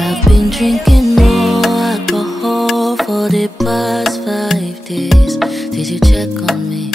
I've been drinking more alcohol for the past five days. Did you check on me?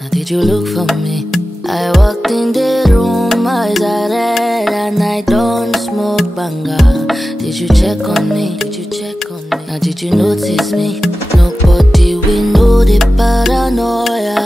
Now did you look for me? I walked in the room, eyes are red, and I don't smoke ganja. Did you check on me? Did you check on me? Now did you notice me? Nobody we know the paranoia.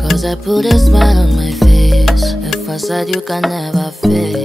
Cause I put a smile on my face, a facade you can never face.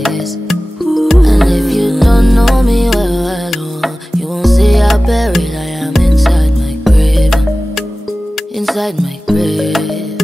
inside my grave